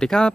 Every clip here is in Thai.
วัสดีครับ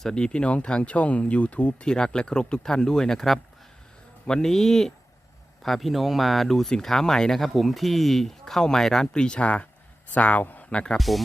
สวัสดีพี่น้องทางช่อง YouTube ที่รักและเคารพทุกท่านด้วยนะครับ วันนี้พาพี่น้องมาดูสินค้าใหม่นะครับ ผมที่เข้าใหม่ร้านปรีชาซาวนะครับผม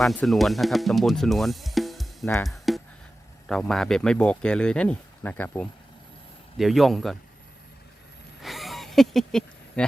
บ้านสนวนนะครับตำบลสนวนนะเรามาแบบไม่บอกแกเลยนะนี่นะครับผม เดี๋ยวย่องก่อนไหน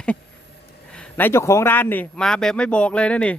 ไหนเจ้าของร้านนี่ มาแบบไม่บอกเลยนะนี่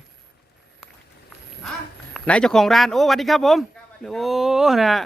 ไหนเจ้าของร้านโอ้สวัสดีครับผมโอ้นะฮะ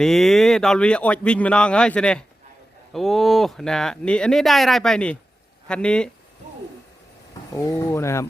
นี่ดอลวีอดวิ่งมาน้องเฮ้ยเสน่ห์โอ้นะฮะนี่อันนี้ได้อะไรไปนี่คันนี้ โอ้นะครับ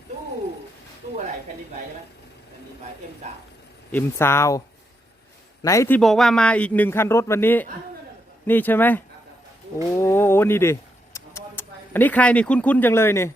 เอ็มซาวไหนที่บอกว่ามาอีกหนึ่งคันรถวันนี้ นี่ใช่ไหมโอ้โอ้นี่ดิอันนี้ใครนี่คุ้นๆจังเลยนี่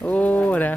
โอ้นะ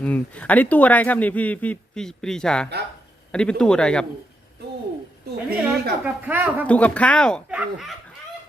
อืมอันนี้ตู้อะไรครับนี่พี่พี่พี่ปรีชา ครับ อันนี้เป็นตู้อะไรครับ ตู้ตู้อันผีนี้เราครัตู้บกับข้าวครับตู้กับข้าว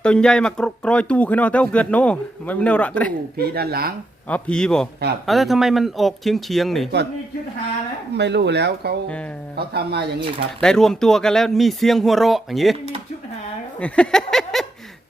ตัวใหญ่มากรกรอยตู้ขึ้นเนาะแต่ว่าเกิดโนมันเนระเลยตู้ผีด้านหลัง อ๋อผีบ่ครับเอาแล้วทำไมมันออกเฉียงเฉียงๆนี่ ก็นี่ชุดหาแล้วไม่รู้แล้วเขาเออ เขาทำมาอย่างนี้ครับได้รวมตัวกันแล้วมีเสียงหัวเราะอย่างนี้นี่มีชุดหาแล้ว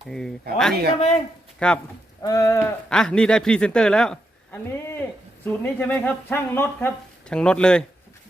เออครับอ๋ออะนี่ใช่ไหมครับเอ่ออะนี่ได้พรีเซนเตอร์แล้วอันนี้สูตรนี้ใช่ไหมครับ ช่างน็อตครับช่างนดเลย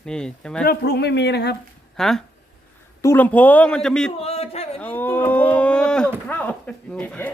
นี่ใช่ไหมเครื่องปรุงไม่มีนะครับฮะตู้ลำโพงมันจะมีตู้เออใช่อันโอ้นี้ตู้ลำโพงตู้กับข้าว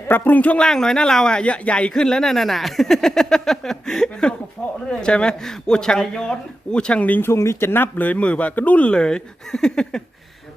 ปรับปรุงช่วงล่างหน่อยนะเราอะใหญ่ใหญ่ขึ้นแล้วนั่นน่ะเป็นโรคกระเพาะเรื่อยใช่ไหมโอ้ช่างไหลย้อนอู้ช่างนิ้งช่วงนี้จะนับเลยมือว่ะก็ดุ้นเลย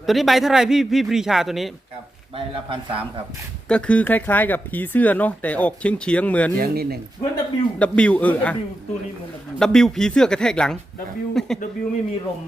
ตัวนี้ใบเท่าไหรพี่พี่ปรีชาตัวนี้ครับใบละพันสามครับ ก็คือคล้าย ๆ กับผีเสื้อเนาะแต่ออกเฉียงเฉียงๆเหมือนเสียงนิดหนึ่งเหมือน W W เอออะ W ตัวนี้เหมือน W W ผีเสื้อกระแทกหลัง W W ไม่มีลม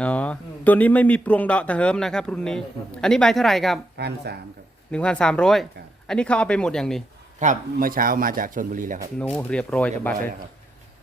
อ๋ออมตัวนี้ไม่มีปรวงเดาะตะเหิมนะครับรุ่นนี้ อันนี้ใบเท่าไหร่ครับพันสามครับ หนึ่งพันสามร้อยครับ อันนี้เขาเอาไปหมดอย่างนี้ครับเมื่อเช้ามาจากชนบุรีแล้วครับโนเรียบร้อยกับบัตรเลยรีบร้อแวครับ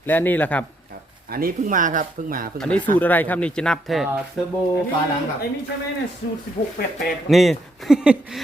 และอันนี่แหละครับ ครับ อันนี้เพิ่งมาครับเพิ่งมาเพิ่งมาอันนี้สูตรอะไรครับนี่จะนับแท้เอ่อเทอร์โบฝาหลังครับไอ้นี่ใช่ไหมเนี่ยสูตร16 88นี่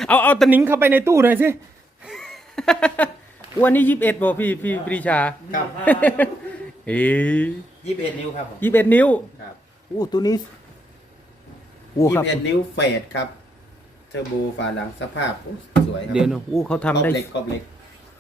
เอาเอาตะหนิงเข้าไปในตู้หน่อยสิ วันนี้ยี่สิบเอ็ดบอกพี่พี่ปรีชา ครับเอ้ยี่สิบเอ็ดนิ้วครับผมยี่สิบเอ็ดนิ้วครับอู้ตัวนี้อู้ยี่ครัสิบบเอ็ดนิ้วเฟดครับ เทอร์โบฝาหลังสภาพโอ้สวยครับเดี๋ยวนะอู้เขาทำได้กรอบเหล็กกรอบเหล็ก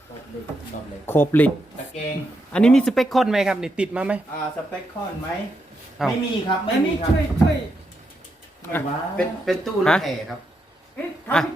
กรอบเหล็กกรอบเหล็กโครบเหล็ก ตะเกงอันนี้มีสเปคคอนไหมครับนี่ติดมาไหม อ่าสเปคคอนไหมอ้าว ไม่มีครับไม่อันมีนี้ครับช่วยช่วยหน่อยว่าเป็นเป็นตู้รถแห่ครับเอ๊ะอะท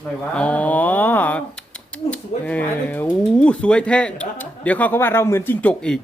ำหน่อยว่าอ๋ออู้สวยเอสวยเลยออู้สวยแท้เดี๋ยวเขาเขาว่าเราเหมือนจิ้งจกอีก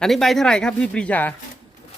อันนี้ใบเท่าไหร่ครับพี่ปรีชา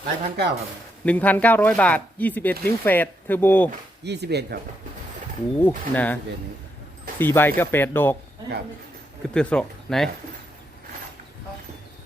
รายพันเก้าครับ1,900 บาท 21 นิ้วเฟดเทอร์โบยี่สิบเอ็ดครับโอ้นะยี่สิบเอ็ดนิ้วสี่ใบก็แปดดอกครับ คือเตือสระไหน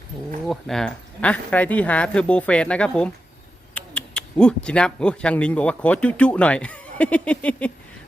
โอ้ นะฮะ อะ ใครที่หาเทอร์โบเฟดนะครับผม อู้จินับอู้ช่างนิงบอกว่าขอจุจุหน่อย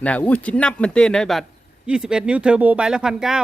นะอู้จินับมันเต้นเลยบัตร21 นิ้วเทอร์โบใบละพันเก้า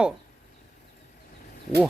โอ้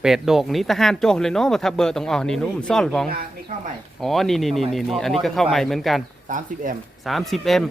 เป็ดดอกนี้ทหารโจเลยเนาะบัตรเบอร์ต้องอ๋อนี่หนุ่มซ่อนฟองมีข้าวใหม่ อ๋อ นี่นี่นี่นี่นี่อันนี้ก็เข้าใหม่เหมือนกันสามสิบเอ็ม 30M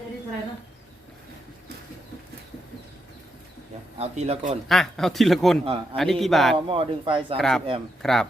เอาทีละก้นอะเอาทีละคนอ่าอันนี้กี่บาท หม้อหม้อดึงไฟสามครับสิบเอ็มครับ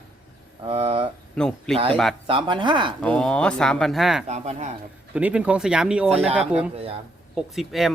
เอ่อนู่ปลีกกระบาดสามพันห้าอ๋อสามพันห้าสามพันห้าครับตัวนี้เป็นของสยามนีโอนนะครับผม สยาม 60M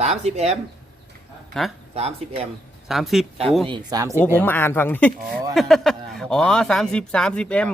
สามสิบเอ็มฮะ สามสิบเอ็ม30ครับโอ้นี่สามสิบโอ้ผมมาอ่านฝั่งนี้ อ๋ออันนั้นอ่าอ๋อ30 30M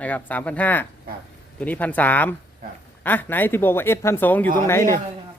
นะครับ3,500ครับตัวนี้1,300ครับอะไหนที่บอกว่า S 1,200อยู่ตรงไหนเนี่ยอ๋อครับ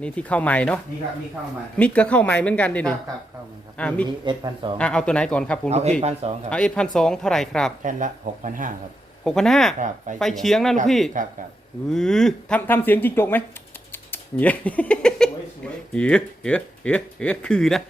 นี่ที่เข้าใหม่เนาะนี่ครับมีเข้ามามิกก็เข้าใหม่เหมือนกันดิครันี่ บครับเข้ามาครับอ่ามิมีเอสพันสองอะเอาตัวไหนก่อนครับคุณเอาลูกเอสพี่พันสองครับเอา S 1,200เท่าไหร่ครับแท่นละหกพันห้าครับ6,500ครับไฟเฉียงนะลูกพี่ ครับครับ อือทำทำเสียงจิงจกไหม เยสวยสวยเออเยออเออเออคือนะ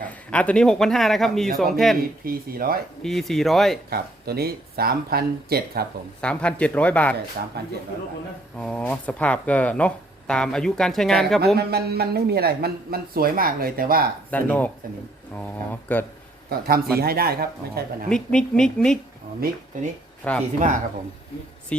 ครับ อะตัวนี้6,500นะครับ มีอยู่สองแท่นพีสี่ร้อย P 400ครับ ตัวนี้สามพันเจ็ดครับผม3,700บาท สามพันเจ็ดร้อยบาทอ๋อ สภาพก็เนาะตามอายุการใช้งานครับผม มันมันมันไม่มีอะไร มันมันสวยมากเลยแต่ว่าด้านนอก สนิมอ๋อ เกิดก็ทำสีให้ได้ครับ ไม่ใช่ปัญหามิกมิกมิกมิกอ๋อมิกตัวนี้ครับสี่สิบห้าครับผม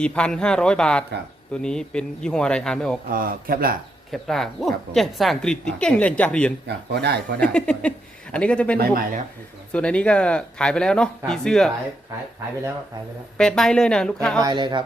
4,500บาทครับ ตัวนี้เป็นยี่ห้ออะไรอ่านไม่ออกเอ่อแคปล่า แคปราโอ้ครับผมแจ้สร้างกริดติเก่งเล่นจ่าเรียน อะพอได้พอได้พอได้อันนี้ก็จะเป็นใหม่ๆแล้วส่วนอันนี้ก็ขายไปแล้วเนาะครับผีเสื้อขายขายขายไปแล้วขายไปแล้วเป็ดใบเลยนะลูกแปค้าดเอาใบเลยครับ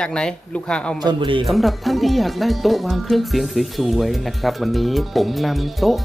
จากไหนลูกค้าเอามาชลบุรีครับ สำหรับท่านที่อยากได้โต๊ะวางเครื่องเสียงสวยๆนะครับ วันนี้ผมนำโต๊ะ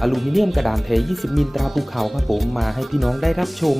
อลูมิเนียมกระดานแท้ 20 มิลตราภูเขาครับผมมาให้พี่น้องได้รับชม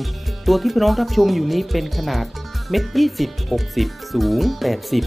ตัวที่พี่น้องรับชมอยู่นี้เป็นขนาดเม็ด20 60 สูง 80พ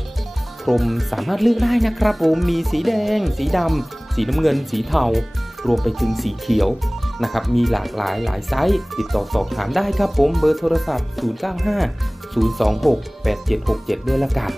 รมสามารถเลือกได้นะครับผมมีสีแดง สีดำ สีน้ำเงิน สีเทา รวมไปถึงสีเขียวนะครับ มีหลากหลายหลายไซส์ ติดต่อสอบถามได้ครับผม เบอร์โทรศัพท์ 095 026 8767 ด้วยละกัน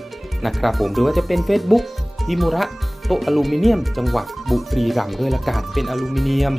นะครับผม หรือว่าจะเป็น Facebook ฮิมุระโต๊ะอลูมิเนียม จังหวัดบุรีรัมย์ด้วยละกันเป็นอลูมิเนียม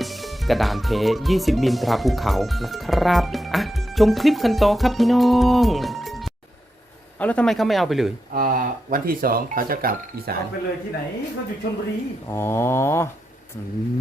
กระดานแท้20มิลตราภูเขานะครับ อะ ชมคลิปกันต่อครับพี่น้อง เอาแล้วทำไมเขาไม่เอาไปเลย อ่าวันที่สองเขาจะกลับอีสาน เอาไปเลยที่ไหนก็อยู่ชลบุรีอ๋อ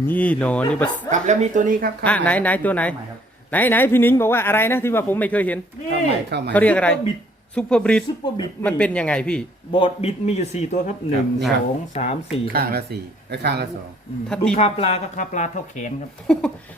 นี่เนอะนี่บัสครับแล้วมีตัวนี้ครับอะเข้าไหนใม่ไหนตัวไหนเข้าใม่ครับไหนไหนพี่นิ้งบอกว่าอะไรนะที่ว่าผมไม่เคยเห็น นี่เข้าใหม่เข้าใหม่ เขาเรียกอะไร บิด ซุปเปอร์บริดซุปเปอร์บิดมันเป็นยังไงพี่ บอร์ดบิดมีอยู่สี่ตัวครับหนึ่งนี่คสรับองสามสี่ข้างละสี่เอ้ยข้างละสองอืมถ้าดูตี คาปลาก็คาปลาเท่าแขนครับ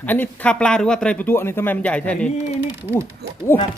อันนี้คาปลาหรือว่าไตรประตูอันนี้ทำไมมันใหญ่แค่นี้นี่นี่อู้อู้นะ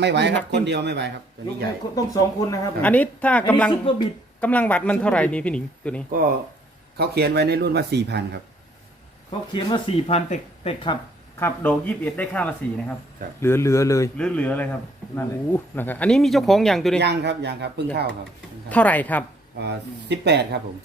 ไม่ไหวครับนี่คนเดียวไม่ไหวครับตัวนี้ใหญ่ ต้องสองคนนะครับอันนี้ถ้ากำลังซุปเปอร์บิดกำลังวัดมันเท่าไหร่นี่พี่หนิงตัวนี้ก็เขาเขียนไว้ในรุ่นว่าสี่พันครับ เขาเขียนว่าสี่พันแต่แต่ขับ ขับดอกยี่สิบเอ็ดได้ข้างละสี่นะครับเหลือเหลือเลยเหลือๆเลยครับนั่นแหละอู้นะครับอันนี้มีเจ้าของอย่างตัวนี้ยังครับยังครับเพิ่งเข้าครับเท่าไหร่ครับสิบแปดครับผม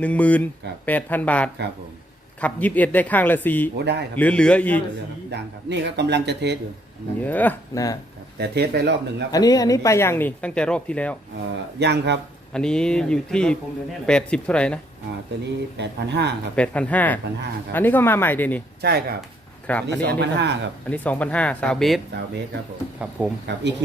หนึ่งหมื่นครับ แปดพันบาท ครับผมขับยิบเอ็ดได้ข้างละสี่ โอ้ได้ครับเหลือเหลืออีก เหลือครับดังครับ นี่ก็กำลังจะเทสอยู่เยอะนะครับแต่เทสไปรอบหนึ่งแล้วอันนี้อันนี้ไปยังนี่ตั้งแต่รอบที่แล้ว เอ่อยังครับอันนี้อยู่ที่ผมเดี๋ยวนี้แหละ แปดสิบเท่าไหร่นะอ่าตัวนี้แปดพันห้าครับแปดพันห้าพันห้าครับอันนี้ก็มาใหม่เดยวนี่ใช่ครับ ครับอันนี้สองพันห้าครับอันนี้สองพันห้าซาวเบสซาวเบสครับผมครับผมครับ EQ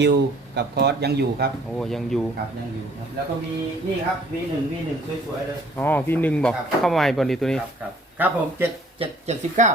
กับคอร์สยังอยู่ครับโอ้ยังอยู่ครับยังอยู่ครับแล้วก็มีนี่ครับ V1 V1 สวยๆเลย อ๋อพี่หนึ่งบอกครับ เข้ามาใหม่บนนี้ตัวนี้ครับครับครับผมเจ็ดเจ็ดเจ็ดสิบเก้า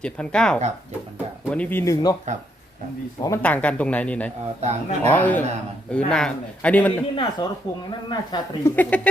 เจ็ดพันเก้าครับเจ็ดพันเก้าวันนี้วีหนึ่งเนาะครับครับอ๋อมันต่างกันตรงไหนนี่ไหน เอ่อต่างที่อ๋อเออหน้ามันเออหน้าอันนี้มันนี่หน้าสรพงษ์นั่นหน้าชาตรีครับผม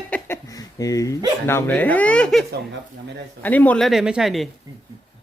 เฮ้ยนำเลย อันนี้ครับกำลังจะส่งครับยังไม่ได้ส่งอันนี้หมดแล้วเด็ไม่ใช่นี่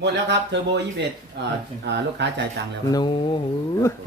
หมดแล้วครับเทอร์โบ21อ่าอ่าลูกค้าจ่ายตังค์แล้วโน้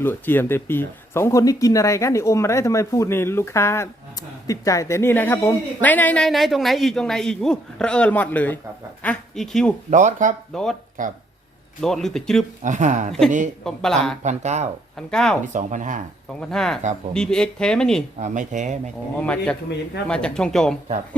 หลวเจียมแต่ปีสองคนนี่กินอะไรกันนี่อมอะไรทำไมพูดนี่ลูกค้าติดใจแต่นี่นะครับผมไหนไหนไหนไหนตรงไหนอีกตรงไหนอีกอู้ระเอิญหมดเลยครับครับ อะ EQ ดอทครับ โดดครับโดดหรือแต่จืบ อ่าตัวนี้ปลาพันเก้าพันเก้าอันนี้สองพันห้า สองพันห้า ครับผม DPX เทไหมนี่อ่าไม่แท้ไม่อ๋แท้อมาจากเขมรครับ มาจากช่องโจม ครับแ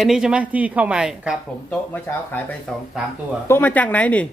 ค่นี้ใช่ไหมที่เข้ามาครับผมโต๊ะเมื่อเช้าขายไปสองสามตัวโต๊ะมาจากไหนนี่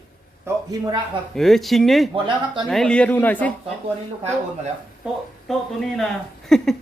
โต๊ะฮิมุระครับ เออชิงนี่ หมดแล้วครับตอนนี้ไหนเลียดูหน่อยสิ สงสองตัวนี้ลูกค้าโอนมาแล้ว โต๊ะโต๊ะตัวนี้นะ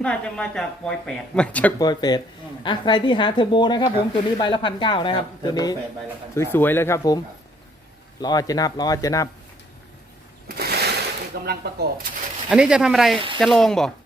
น่าจะมาจากปอยแปด มาจากบอยเป็ดอืม อะใครที่หาเทอร์โบนะครับผมตัวนี้ใบละพันเก้านะครับ ตัวนี้เทอร์โบแปดใบละ1,900สวยๆเลยครับผมครับรอจะนับรอจะนับนี่กำลังประกอบ อันนี้จะทำอะไรจะลองบ่ครับ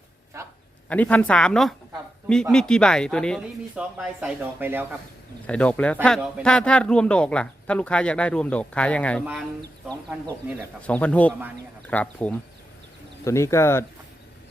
อันนี้พันสามเนาะครับมีมีกี่ใบตัวนี้ อ่าตัวนี้มีสองใบใส่ดอกไปแล้วครับ ใส่ดอกไปแล้ว ถ้าใส่ดอกไปแล้ว ถ้าถ้ารวมดอกล่ะ ถ้าลูกค้าอยากได้รวมดอกขายยังไง ประมาณ2,600นี่แหละครับสองพันหกประมาณนี้ครับ ครับผม ตัวนี้ก็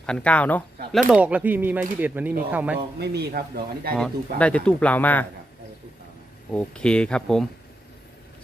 พันเก้าเนาะ ครับ แล้วดอกแล้วพี่มีไหมยี่สิบเอ็ดวันนี้มีเข้าไหม ดอกไม่มีครับดอกอันนี้ได้อ๋อแต่ตู้เปล่าได้แต่ตู้เปล่ามา ใช่ครับได้แต่ตู้เปล่ามาโอเคครับผม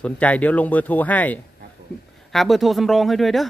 สนใจเดี๋ยวลงเบอร์โทรให้ ครับผมหาเบอร์โทรสำรองให้ด้วยเด้อ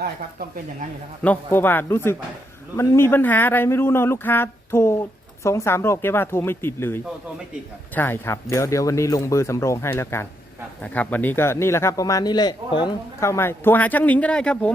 ได้ครับต้องเป็นอย่างนั้นอยู่แล้วครัเนาะเพราะว่ารู้สึกมั นมีปัญหาอะไรไม่รู้เนาะลูกค้าโทรสองสามรอบแกว่าโทรไม่ติดเลย โทรโทรไม่ติดครับ ใช่ครับ เดี๋ยวเดี๋ยววันนี้ลงเบอร์สำรองให้แล้วกันครับผมนะครับ วันนี้ก็นี่แหละครับประมาณนี้แหละของเข้ามาโทรหาช่างหนิงก็ได้ครับผม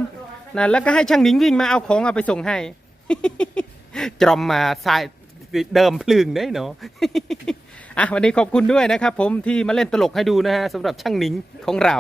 นะแล้วก็ให้ช่างหนิงวิ่งมาเอาของเอาไปส่งให้จรอมมาสายเดิมพลึงได้เนาะ อะวันนี้ขอบคุณด้วยนะครับผมที่มาเล่นตลกให้ดูนะฮะสำหรับช่างหนิงของเรา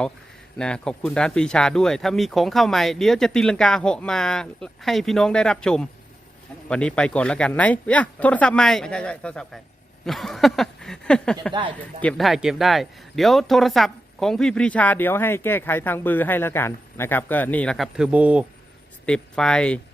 นะขอบคุณร้านปรีชาด้วย ถ้ามีของเข้าใหม่เดี๋ยวจะตีลังกาเหาะมาให้พี่น้องได้รับชม วันนี้ไปก่อนแล้วกันไหนอะโทรศัพท์ใหม่ ไม่ใช่ ใช่โทรศัพท์ใครเก็บได้เก็บได้ เก็บได้เก็บได้ เดี๋ยวโทรศัพท์ของพี่ปรีชาเดี๋ยวให้แก้ไขทางเบอร์ให้แล้วกันนะครับ ก็นี่แหละครับเทอร์โบสเต็ปไฟ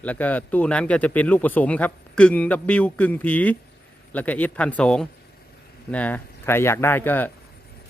แล้วก็ตู้นั้นก็จะเป็นลูกผสมครับ กึ่ง W กึ่งผี แล้วก็ S พันสองนะใครอยากได้ก็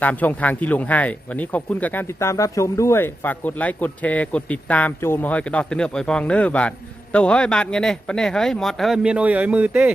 ตามช่องทางที่ลงให้ วันนี้ขอบคุณกับการติดตามรับชมด้วย ฝากกดไลค์กดแชร์กดติดตามโจมมาเฮ้ยกระดอกเตเนือบอ้อยพองเนื้อบาทเต้าเฮ้ยบาทไงเนี่ยปะเนี่ยเฮ้ยหมดเฮ้ยเมียนโอยอ้ยมือเต้